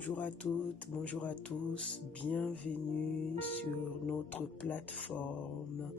Bonjour à toutes, bonjour à tous, bienvenue sur notre plateforme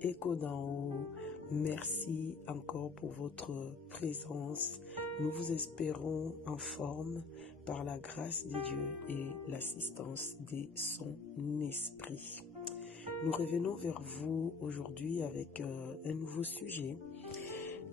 Écho d'en haut. Merci encore pour votre présence. Nous vous espérons en forme par la grâce de Dieu et l'assistance de son esprit. Nous revenons vers vous aujourd'hui avec euh, un nouveau sujet.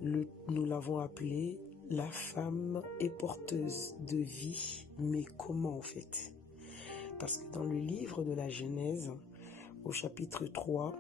Nous l'avons appelé La femme est porteuse de vie, mais comment en fait? Parce que dans le livre de la Genèse, au chapitre 3,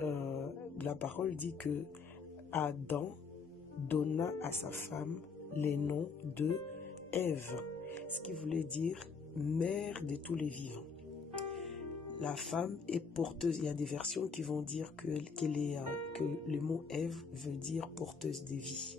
euh, la parole dit que Adam donna à sa femme les noms de Ève, ce qui voulait dire mère de tous les vivants. La femme est porteuse. Il y a des versions qui vont dire que, euh, que le mot Ève veut dire porteuse de vie.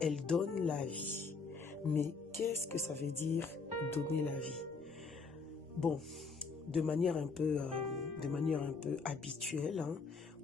Elle donne la vie. Mais qu'est-ce que ça veut dire donner la vie? Bon, de manière un peu, euh, habituelle, hein,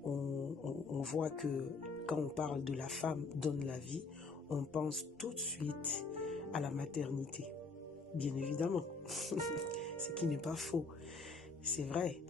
on, voit que quand on parle de la femme donne la vie, on pense tout de suite à la maternité. Bien évidemment, ce qui n'est pas faux. C'est vrai,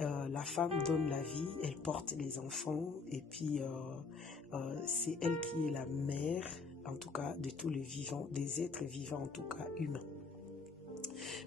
euh, la femme donne la vie, elle porte les enfants et puis euh, c'est elle qui est la mère, en tout cas, de tous les vivants, des êtres vivants, en tout cas humains.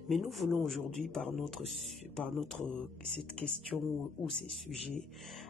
Mais nous voulons aujourd'hui, par notre, par notre, cette question ou ces sujets,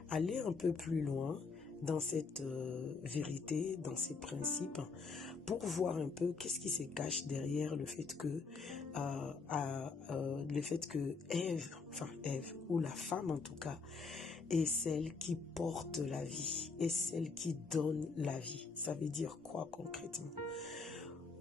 aller un peu plus loin dans cette vérité, dans ces principes, pour voir un peu qu'est-ce qui se cache derrière le fait que euh, euh, le fait que Ève, enfin Ève ou la femme en tout cas, est celle qui porte la vie, est celle qui donne la vie. Ça veut dire quoi concrètement?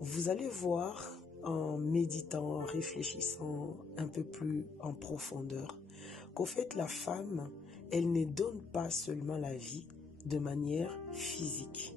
Vous allez voir en méditant, en réfléchissant un peu plus en profondeur, qu'au fait la femme, elle ne donne pas seulement la vie de manière physique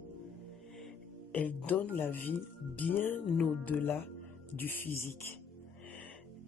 elle donne la vie bien au-delà du physique.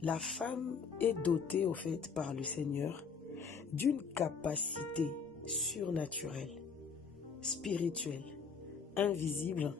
La femme est dotée au fait par le Seigneur d'une capacité surnaturelle, spirituelle, invisible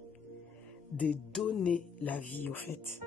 de donner la vie au fait.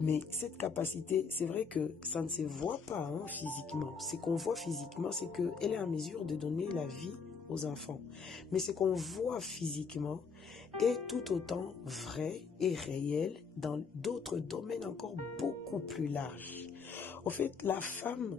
Mais cette capacité, c'est vrai que ça ne se voit pas hein, physiquement. Ce qu'on voit physiquement, c'est qu'elle est en mesure de donner la vie aux enfants. Mais ce qu'on voit physiquement, est tout autant vrai et réel dans d'autres domaines encore beaucoup plus larges. En fait, la femme,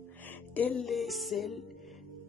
elle est celle,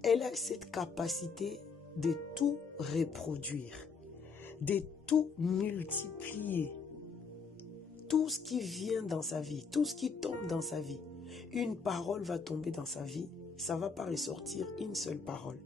elle a cette capacité de tout reproduire, de tout multiplier. Tout ce qui vient dans sa vie, tout ce qui tombe dans sa vie, une parole va tomber dans sa vie, ça va pas ressortir une seule parole.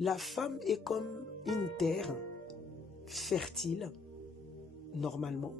La femme est comme une terre fertile, normalement.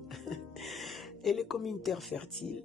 Elle est comme une terre fertile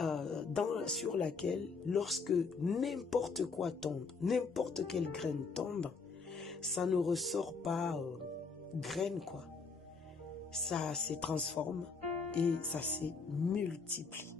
euh, sur laquelle, lorsque n'importe quoi tombe, n'importe quelle graine tombe, ça ne ressort pas euh, graine, quoi. Ça se transforme et ça se multiplie.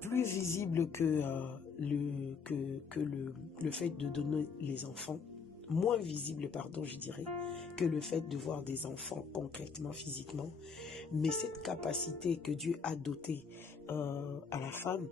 Plus visible que, euh, le, que, que le, le fait de donner les enfants, moins visible, pardon, je dirais, que le fait de voir des enfants concrètement, physiquement. Mais cette capacité que Dieu a dotée euh, à la femme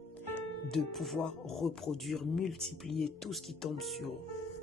de pouvoir reproduire, multiplier tout ce qui tombe sur,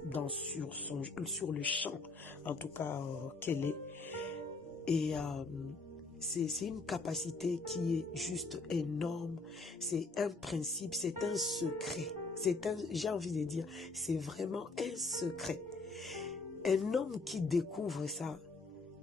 dans, sur, son, sur le champ, en tout cas euh, qu'elle est. Et euh, c'est une capacité qui est juste énorme. C'est un principe, c'est un secret. C'est j'ai envie de dire, c'est vraiment un secret. Un homme qui découvre ça,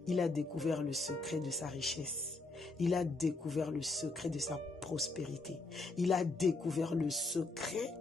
il a découvert le secret de sa richesse. Il a découvert le secret de sa prospérité. Il a découvert le secret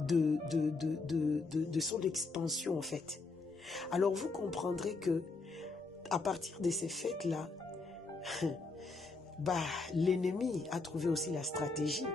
de, de, de, de, son expansion, en fait. Alors vous comprendrez que à partir de ces fêtes-là, bah, l'ennemi a trouvé aussi la stratégie.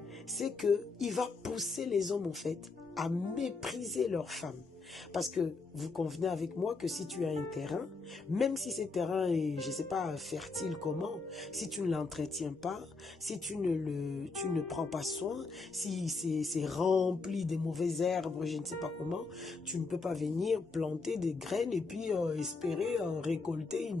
C'est que il va pousser les hommes, en fait, à mépriser leurs femmes Parce que vous convenez avec moi que si tu as un terrain, même si ce terrain est, je ne sais pas, fertile comment, si tu ne l'entretiens pas, si tu ne, le, tu ne prends pas soin, si c'est rempli de mauvaises herbes, je ne sais pas comment, tu ne peux pas venir planter des graines et puis euh, espérer euh, récolter une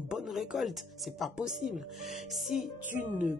bonne récolte. C'est pas possible. Si tu ne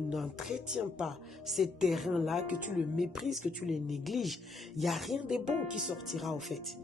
n'entretiens pas ces terrains-là, que tu le méprises, que tu les négliges, il n'y a rien de bon qui sortira au fait.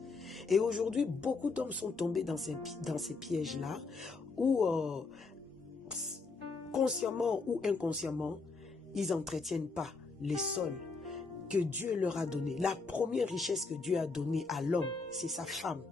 Et aujourd'hui, beaucoup d'hommes sont tombés dans ces, pièges-là où, euh, consciemment ou inconsciemment, ils n'entretiennent pas les sols que Dieu leur a donnés. La première richesse que Dieu a donnée à l'homme, c'est sa femme.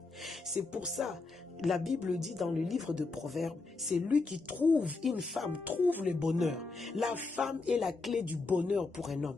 C'est pour ça, la Bible dit dans le livre de Proverbes, c'est lui qui trouve une femme, trouve le bonheur. La femme est la clé du bonheur pour un homme.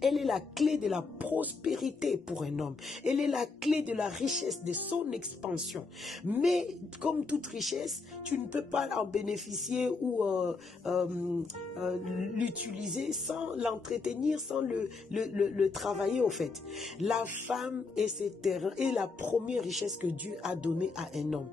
elle est la clé de la prospérité pour un homme. Elle est la clé de la richesse, de son expansion. Mais comme toute richesse, tu ne peux pas en bénéficier ou euh, euh, euh, l'utiliser sans l'entretenir, sans le, le, travailler au fait. La femme et ses terrains est la première richesse que Dieu a donnée à un homme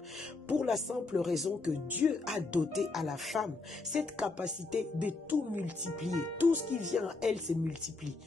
pour la simple raison que Dieu a doté à la femme cette capacité de tout multiplier. Tout ce qui vient à elle se multiplie.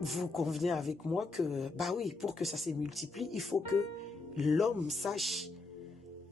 Vous convenez avec moi que, bah oui, pour que ça se multiplie, il faut que l'homme sache,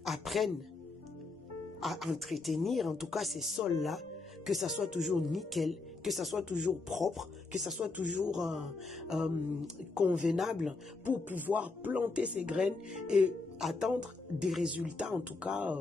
apprenne à entretenir, en tout cas ces sols-là, que ça soit toujours nickel, que ça soit toujours propre, que ça soit toujours euh, euh, convenable pour pouvoir planter ces graines et attendre des résultats, en tout cas,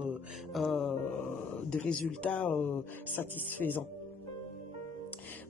euh, des résultats satisfaisants.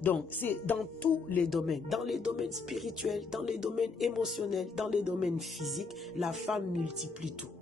Donc, c'est dans tous les domaines, dans les domaines spirituels, dans les domaines émotionnels, dans les domaines physiques, la femme multiplie tout.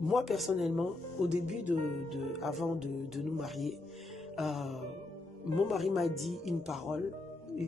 Moi, personnellement, au début de, avant de, nous marier, mon mari m'a dit une parole,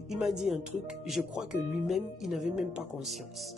il m'a dit un truc, je crois que lui-même, il n'avait même pas conscience.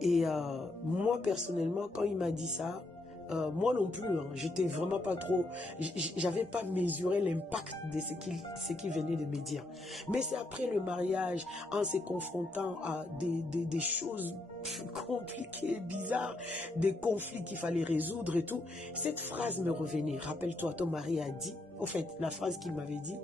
Et euh, moi, personnellement, quand il m'a dit ça, euh, moi non plus, hein, j'étais vraiment pas trop, j'avais pas mesuré l'impact de ce qu'il ce qui venait de me dire. Mais c'est après le mariage, en se confrontant à des, des, des choses compliquées, bizarres, des conflits qu'il fallait résoudre et tout, cette phrase me revenait. Rappelle-toi, ton mari a dit, au fait, la phrase qu'il m'avait dit,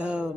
euh,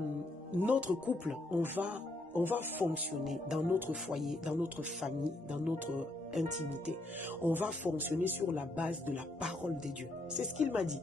notre couple, on va, on va fonctionner dans notre foyer, dans notre famille, dans notre intimité. On va fonctionner sur la base de la parole de Dieu. C'est ce qu'il m'a dit.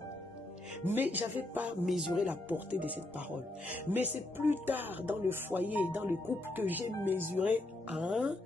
Mais j'avais pas mesuré la portée de cette parole. Mais c'est plus tard dans le foyer, dans le couple que j'ai mesuré un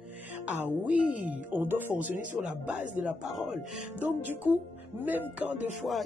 ah oui, on doit fonctionner sur la base de la parole. Donc du coup, même quand des fois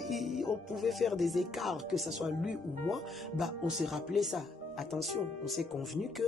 on pouvait faire des écarts, que ce soit lui ou moi, bah, on s'est rappelé ça. Attention, on s'est convenu que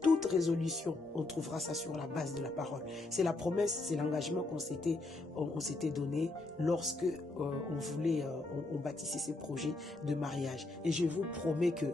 toute résolution, on trouvera ça sur la base de la parole. C'est la promesse, c'est l'engagement qu'on s'était on, s'était donné lorsque euh, on voulait, euh, on, bâtissait ces projets de mariage. Et je vous promets que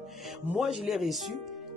moi, je l'ai reçu,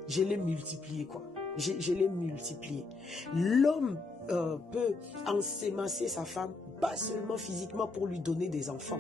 je l'ai multiplié quoi. Je l'ai multiplié. L'homme peut ensemencer sa femme, pas seulement physiquement pour lui donner des enfants.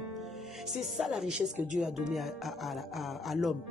C'est ça la richesse que Dieu a donnée à, l'homme.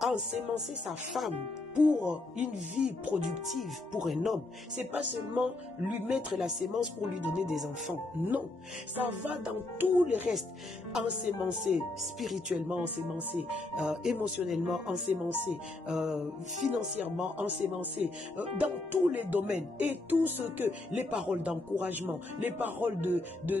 Ensemencer sa femme pour une vie productive pour un homme. C'est pas seulement lui mettre la sémence pour lui donner des enfants. Non. Ça va dans tout le reste. Ensemencer spirituellement, ensemencer euh, émotionnellement, ensemencer euh, financièrement, ensemencer euh, dans tous les domaines. Et tout ce que les paroles d'encouragement, les paroles de, de,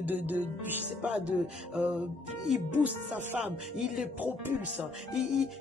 de, je sais pas, de, euh, il booste sa femme, il les propulse.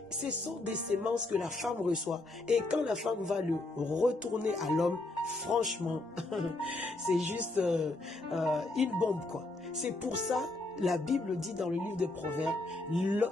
Ce sont des sémences que la femme reçoit. Et quand la femme va le retourner à l'homme, franchement, c'est juste euh, euh, une bombe, quoi. C'est pour ça la Bible dit dans le livre de Proverbes,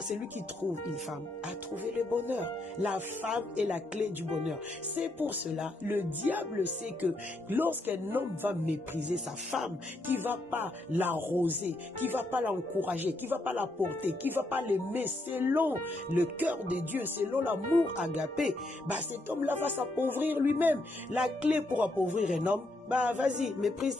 celui qui trouve une femme a trouvé le bonheur. La femme est la clé du bonheur. C'est pour cela, le diable sait que lorsqu'un homme va mépriser sa femme, qui va pas l'arroser, qui va pas l'encourager, qui va pas la porter, qui va pas l'aimer selon le cœur de Dieu, selon l'amour agapé, bah cet homme-là va s'appauvrir lui-même. La clé pour appauvrir un homme, bah vas-y, méprise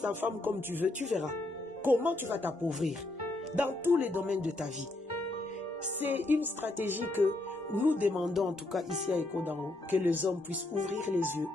ta femme comme tu veux, tu verras. Comment tu vas t'appauvrir? Dans tous les domaines de ta vie. C'est une stratégie que nous demandons, en tout cas ici à Echo que les hommes puissent ouvrir les yeux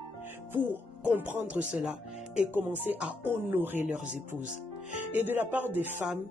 pour comprendre cela aient commencé à honorer leurs épouses. Et de la part des femmes,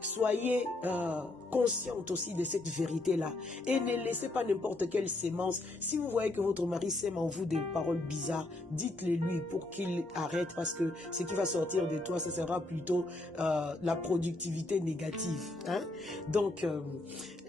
soyez euh, conscientes aussi de cette vérité-là. Et ne laissez pas n'importe quelle sémence. Si vous voyez que votre mari sème en vous des paroles bizarres, dites-les lui pour qu'il arrête parce que ce qui va sortir de toi, ce sera plutôt euh, la productivité négative. Hein? Donc, euh,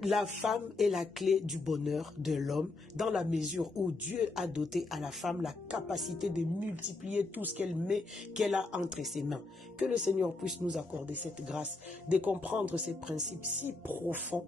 la femme est la clé du bonheur de l'homme dans la mesure où Dieu a doté à la femme la capacité de multiplier tout ce qu'elle met, qu'elle a entre ses mains. Que le Seigneur puisse nous accorder cette grâce comprendre ces principes si profonds,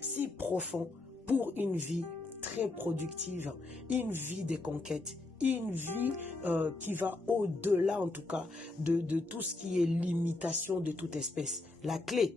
si profonds pour une vie très productive, une vie de conquête, une vie euh, qui va au-delà en tout cas de, de tout ce qui est limitation de toute espèce. La clé,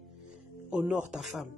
honore ta femme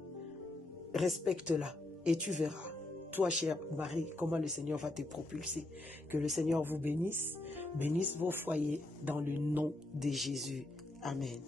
respecte-la et tu verras, toi, cher Marie, comment le Seigneur va te propulser. Que le Seigneur vous bénisse, bénisse vos foyers dans le nom de Jésus. Amen.